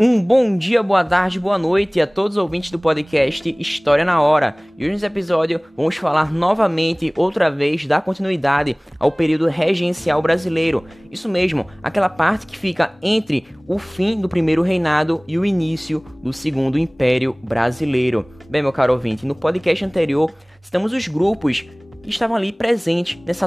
Um bom dia, boa tarde, boa noite a todos os ouvintes do podcast História na Hora. E hoje nesse episódio vamos falar novamente, outra vez, da continuidade ao período regencial brasileiro. Isso mesmo, aquela parte que fica entre o fim do primeiro reinado e o início do segundo império brasileiro. Bem, meu caro ouvinte, no podcast anterior citamos os grupos estavam ali presentes nessa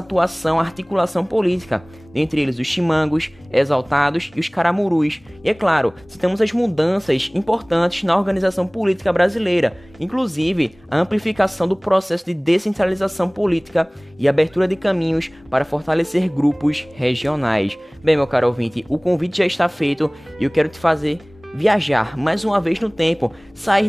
atuação, articulação política, dentre eles os chimangos, exaltados e os caramurus. E é claro, citamos as mudanças importantes na organização política brasileira, inclusive a amplificação do processo de descentralização política e abertura de caminhos para fortalecer grupos regionais. Bem, meu caro ouvinte, o convite já está feito e eu quero te fazer viajar mais uma vez no tempo, sair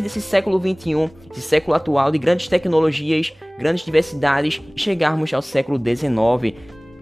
desse século 21, esse século atual de grandes tecnologias, grandes diversidades e chegarmos ao século 19,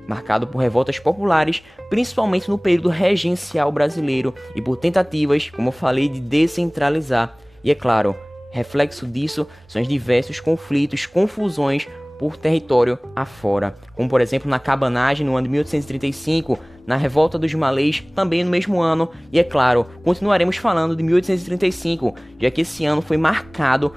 marcado por revoltas populares, principalmente no período regencial brasileiro e por tentativas, como eu falei, de descentralizar. E é claro, reflexo disso são os diversos conflitos, confusões por território afora, como por exemplo na cabanagem no ano de 1835, na Revolta dos Malês, também no mesmo ano, e é claro, continuaremos falando de 1835, já que esse ano foi marcado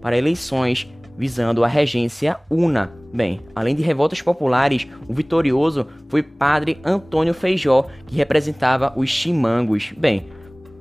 para eleições visando a regência una. Bem, além de revoltas populares, o vitorioso foi padre Antônio Feijó, que representava os chimangos. Bem,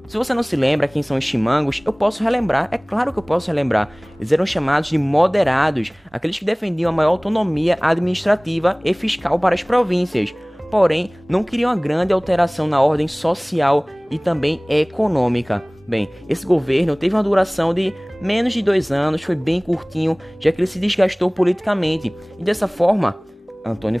se você não se lembra quem são os chimangos, eu posso relembrar, é claro que eu posso relembrar. Eles eram chamados de moderados, aqueles que defendiam a maior autonomia administrativa e fiscal para as províncias porém não queriam uma grande alteração na ordem social e também econômica. Bem, esse governo teve uma duração de menos de dois anos, foi bem curtinho, já que ele se desgastou politicamente, e dessa forma, Antônio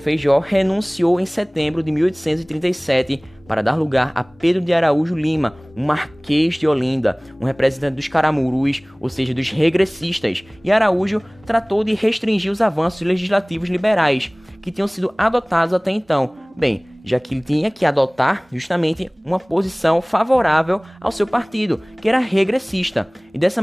Feijó renunciou em setembro de 1837 para dar lugar a Pedro de Araújo Lima, um marquês de Olinda, um representante dos caramurus, ou seja, dos regressistas, e Araújo tratou de restringir os avanços legislativos liberais que tinham sido adotados até então, Bem, já que ele tinha que adotar justamente uma posição favorável ao seu partido, que era regressista, e dessa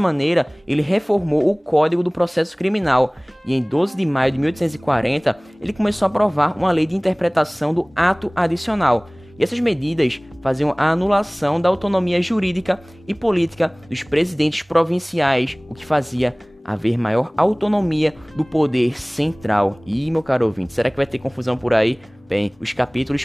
maneira ele reformou o Código do Processo Criminal, e em 12 de maio de 1840 ele começou a aprovar uma lei de interpretação do ato adicional. E essas medidas faziam a anulação da autonomia jurídica e política dos presidentes provinciais, o que fazia haver maior autonomia do poder central. E, meu caro ouvinte, será que vai ter confusão por aí? Bem, os capítulos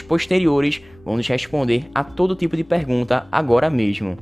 posteriores vão nos responder a todo tipo de pergunta agora mesmo.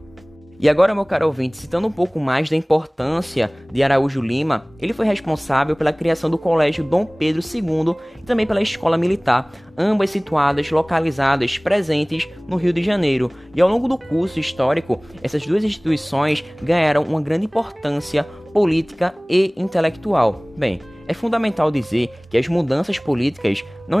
E agora, meu caro ouvinte, citando um pouco mais da importância de Araújo Lima, ele foi responsável pela criação do Colégio Dom Pedro II e também pela Escola Militar, ambas situadas, localizadas, presentes no Rio de Janeiro. E ao longo do curso histórico, essas duas instituições ganharam uma grande importância política e intelectual. Bem, é fundamental dizer que as mudanças políticas não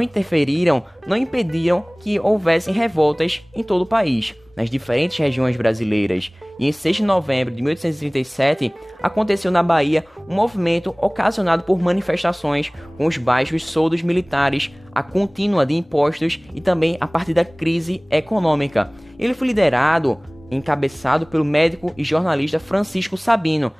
interferiram, não impediram que houvessem revoltas em todo o país, nas diferentes regiões brasileiras. E em 6 de novembro de 1837, aconteceu na Bahia um movimento ocasionado por manifestações com os baixos soldos militares, a contínua de impostos e também a partir da crise econômica. Ele foi liderado encabeçado pelo médico e jornalista Francisco Sabino.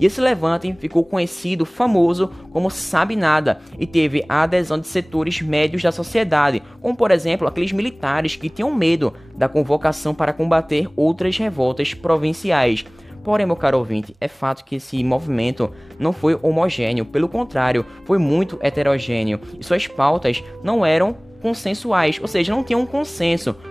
E esse levante ficou conhecido, famoso como Sabe Nada, e teve a adesão de setores médios da sociedade, como por exemplo aqueles militares que tinham medo da convocação para combater outras revoltas provinciais. Porém, meu caro ouvinte, é fato que esse movimento não foi homogêneo, pelo contrário, foi muito heterogêneo e suas pautas não eram consensuais, ou seja, não tinham um consenso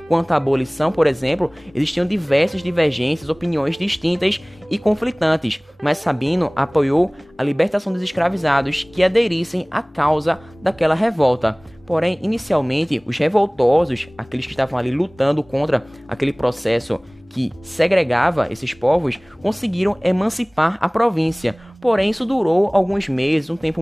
quanto à abolição, por exemplo, existiam diversas divergências, opiniões distintas e conflitantes, mas Sabino apoiou a libertação dos escravizados que aderissem à causa daquela revolta. Porém, inicialmente, os revoltosos, aqueles que estavam ali lutando contra aquele processo que segregava esses povos, conseguiram emancipar a província. Porém, isso durou alguns meses, um tempo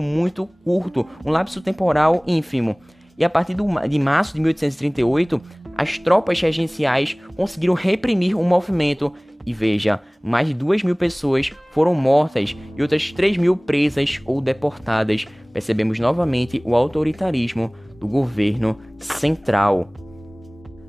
muito curto, um lapso temporal ínfimo e a partir de março de 1838, as tropas regenciais conseguiram reprimir o movimento e veja, mais de 2 mil pessoas foram mortas e outras 3 mil presas ou deportadas. Percebemos novamente o autoritarismo do governo central.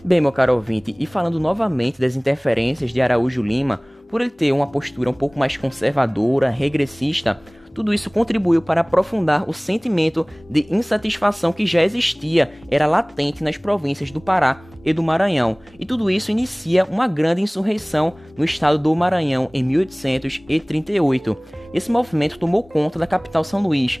Bem, meu caro ouvinte, e falando novamente das interferências de Araújo Lima, por ele ter uma postura um pouco mais conservadora, regressista, tudo isso contribuiu para aprofundar o sentimento de insatisfação que já existia, era latente nas províncias do Pará e do Maranhão, e tudo isso inicia uma grande insurreição no estado do Maranhão em 1838. Esse movimento tomou conta da capital São Luís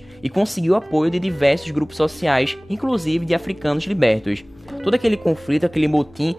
e conseguiu apoio de diversos grupos sociais, inclusive de africanos libertos. Todo aquele conflito, aquele motim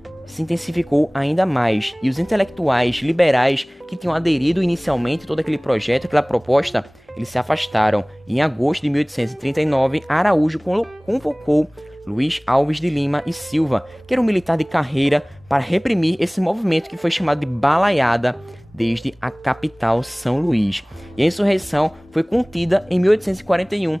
se intensificou ainda mais, e os intelectuais liberais que tinham aderido inicialmente a todo aquele projeto, aquela proposta, eles se afastaram. Em agosto de 1839, Araújo convocou Luiz Alves de Lima e Silva, que era um militar de carreira, para reprimir esse movimento que foi chamado de balaiada desde a capital São Luís. E a insurreição foi contida em 1841,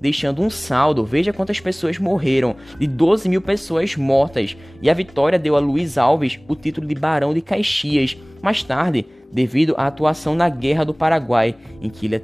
deixando um saldo, veja quantas pessoas morreram, de 12 mil pessoas mortas, e a vitória deu a Luiz Alves o título de Barão de Caxias. Mais tarde, devido à atuação na Guerra do Paraguai, em que ele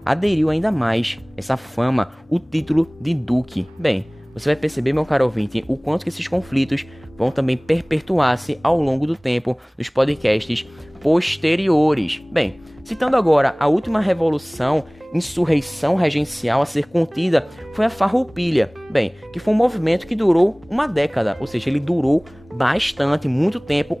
aderiu, ainda mais essa fama, o título de Duque. Bem, você vai perceber, meu caro ouvinte, o quanto que esses conflitos vão também perpetuar-se ao longo do tempo nos podcasts posteriores. Bem, citando agora a última revolução, insurreição regencial a ser contida foi a Farroupilha, bem, que foi um movimento que durou uma década, ou seja, ele durou bastante, muito tempo,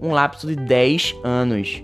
um lapso de 10 anos.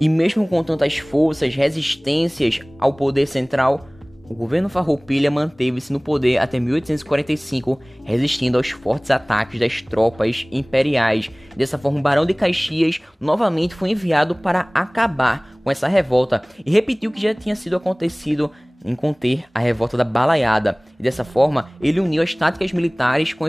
E mesmo com tantas forças, resistências ao poder central, o governo Farroupilha manteve-se no poder até 1845, resistindo aos fortes ataques das tropas imperiais. Dessa forma, o Barão de Caxias novamente foi enviado para acabar com essa revolta e repetiu o que já tinha sido acontecido em conter a revolta da Balaiada. E dessa forma, ele uniu as táticas militares com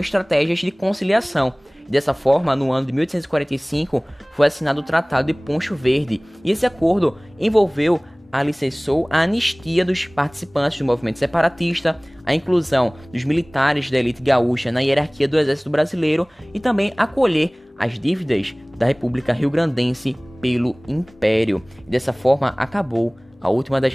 estratégias de conciliação. Dessa forma, no ano de 1845, foi assinado o Tratado de Poncho Verde, e esse acordo envolveu alicerçou a anistia dos participantes do movimento separatista, a inclusão dos militares da elite gaúcha na hierarquia do exército brasileiro e também acolher as dívidas da República Rio-Grandense pelo Império. E dessa forma acabou a última das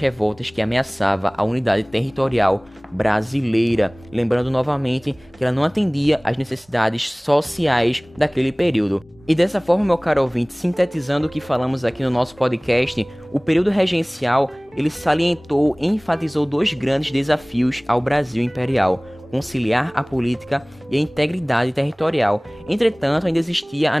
revoltas que ameaçava a unidade territorial brasileira, lembrando novamente que ela não atendia às necessidades sociais daquele período. E dessa forma, meu caro ouvinte, sintetizando o que falamos aqui no nosso podcast, o período regencial ele salientou e enfatizou dois grandes desafios ao Brasil imperial conciliar a política e a integridade territorial. Entretanto, ainda existia a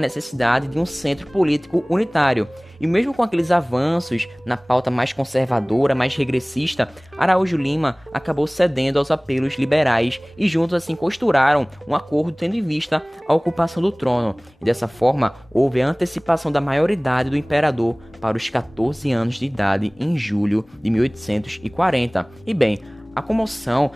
necessidade de um centro político unitário. E mesmo com aqueles avanços na pauta mais conservadora, mais regressista, Araújo Lima acabou cedendo aos apelos liberais e juntos assim costuraram um acordo tendo em vista a ocupação do trono. E dessa forma, houve a antecipação da maioridade do imperador para os 14 anos de idade em julho de 1840. E bem, a comoção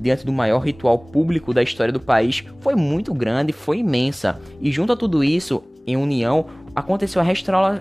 diante do maior ritual público da história do país foi muito grande, foi imensa. E junto a tudo isso, em união, aconteceu a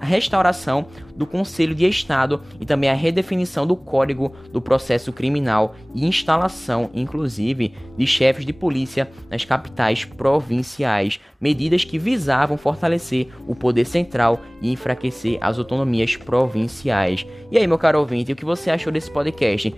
restauração do Conselho de Estado e também a redefinição do Código do Processo Criminal e instalação, inclusive, de chefes de polícia nas capitais provinciais, medidas que visavam fortalecer o poder central e enfraquecer as autonomias provinciais. E aí, meu caro ouvinte, o que você achou desse podcast?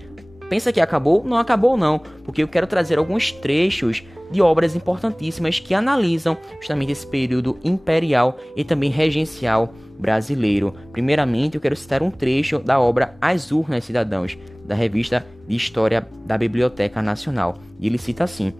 Pensa que acabou? Não acabou não, porque eu quero trazer alguns trechos de obras importantíssimas que analisam justamente esse período imperial e também regencial brasileiro. Primeiramente, eu quero citar um trecho da obra As Urnas Cidadãos, da revista de História da Biblioteca Nacional. E ele cita assim: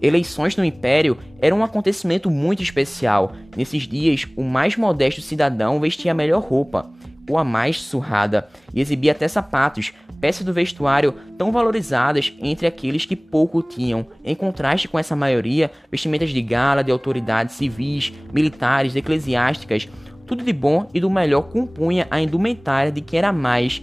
Eleições no Império eram um acontecimento muito especial. Nesses dias, o mais modesto cidadão vestia a melhor roupa, ou a mais surrada, e exibia até sapatos, peças do vestuário tão valorizadas entre aqueles que pouco tinham, em contraste com essa maioria, vestimentas de gala de autoridades civis, militares, eclesiásticas, tudo de bom e do melhor compunha a indumentária de quem era mais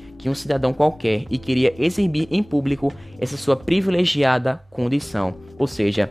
que um cidadão qualquer e queria exibir em público essa sua privilegiada condição. Ou seja,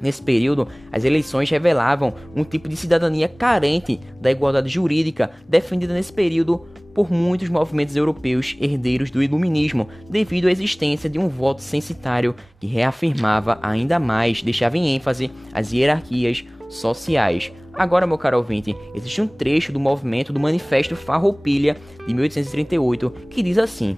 Nesse período, as eleições revelavam um tipo de cidadania carente da igualdade jurídica defendida nesse período por muitos movimentos europeus herdeiros do iluminismo, devido à existência de um voto censitário que reafirmava ainda mais, deixava em ênfase as hierarquias sociais. Agora, meu caro ouvinte, existe um trecho do movimento do Manifesto Farroupilha de 1838 que diz assim: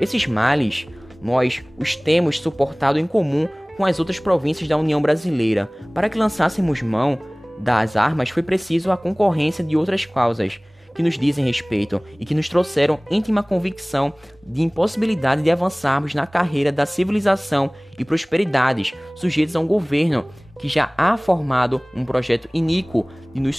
Esses males nós os temos suportado em comum com as outras províncias da União Brasileira. Para que lançássemos mão das armas foi preciso a concorrência de outras causas, que nos dizem respeito e que nos trouxeram íntima convicção de impossibilidade de avançarmos na carreira da civilização e prosperidades sujeitos a um governo que já há formado um projeto iníquo de nos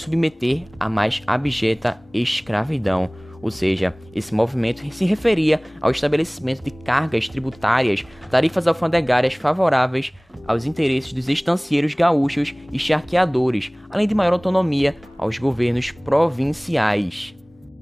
submeter à mais abjeta escravidão. Ou seja, esse movimento se referia ao estabelecimento de cargas tributárias, tarifas alfandegárias favoráveis aos interesses dos estancieiros gaúchos e charqueadores, além de maior autonomia aos governos provinciais.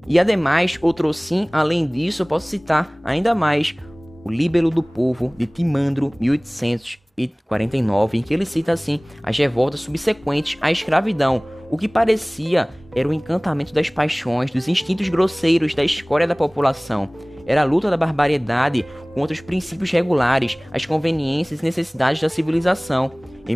E ademais, outro sim, além disso, posso citar ainda mais o Líbelo do Povo de Timandro 1849, em que ele cita assim as revoltas subsequentes à escravidão, o que parecia era o encantamento das paixões, dos instintos grosseiros da escória da população. Era a luta da barbaridade contra os princípios regulares, as conveniências e necessidades da civilização. Em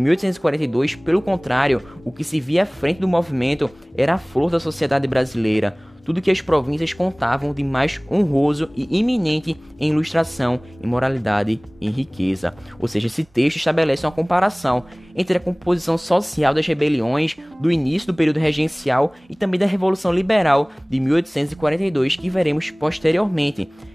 1842, pelo contrário, o que se via à frente do movimento era a flor da sociedade brasileira, tudo que as províncias contavam de mais honroso e iminente em ilustração, em moralidade e em riqueza. Ou seja, esse texto estabelece uma comparação entre a composição social das rebeliões do início do período regencial e também da Revolução Liberal de 1842 que veremos posteriormente.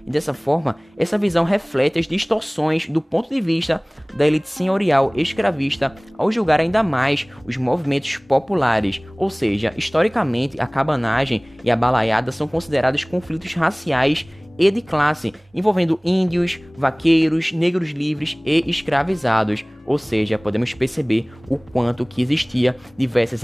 E dessa forma, essa visão reflete as distorções do ponto de vista da elite senhorial escravista ao julgar ainda mais os movimentos populares, ou seja, historicamente a cabanagem e a balaiada são considerados conflitos raciais e de classe, envolvendo índios, vaqueiros, negros livres e escravizados. Ou seja, podemos perceber o quanto que existia diversas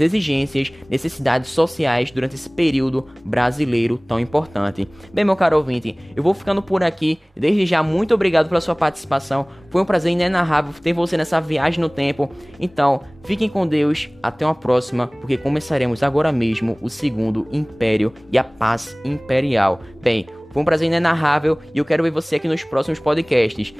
exigências, necessidades sociais durante esse período brasileiro tão importante. Bem, meu caro ouvinte, eu vou ficando por aqui. Desde já, muito obrigado pela sua participação. Foi um prazer inenarrável ter você nessa viagem no tempo. Então, fiquem com Deus. Até uma próxima, porque começaremos agora mesmo o segundo Império e a Paz Imperial. Bem, foi um prazer inenarrável e eu quero ver você aqui nos próximos podcasts.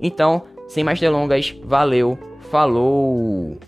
Então, sem mais delongas, valeu, falou!